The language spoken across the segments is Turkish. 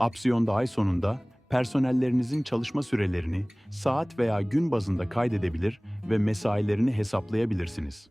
Apsiyonda ay sonunda personellerinizin çalışma sürelerini saat veya gün bazında kaydedebilir ve mesailerini hesaplayabilirsiniz.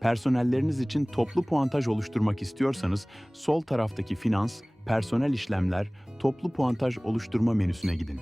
Personelleriniz için toplu puantaj oluşturmak istiyorsanız sol taraftaki finans, personel işlemler, toplu puantaj oluşturma menüsüne gidin.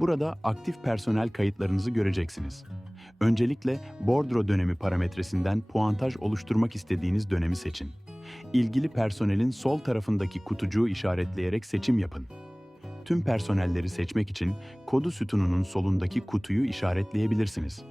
Burada aktif personel kayıtlarınızı göreceksiniz. Öncelikle bordro dönemi parametresinden puantaj oluşturmak istediğiniz dönemi seçin. İlgili personelin sol tarafındaki kutucuğu işaretleyerek seçim yapın. Tüm personelleri seçmek için kodu sütununun solundaki kutuyu işaretleyebilirsiniz.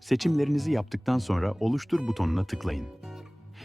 Seçimlerinizi yaptıktan sonra Oluştur butonuna tıklayın.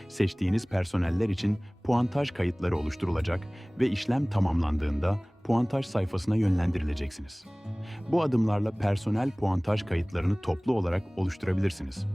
Seçtiğiniz personeller için puantaj kayıtları oluşturulacak ve işlem tamamlandığında puantaj sayfasına yönlendirileceksiniz. Bu adımlarla personel puantaj kayıtlarını toplu olarak oluşturabilirsiniz.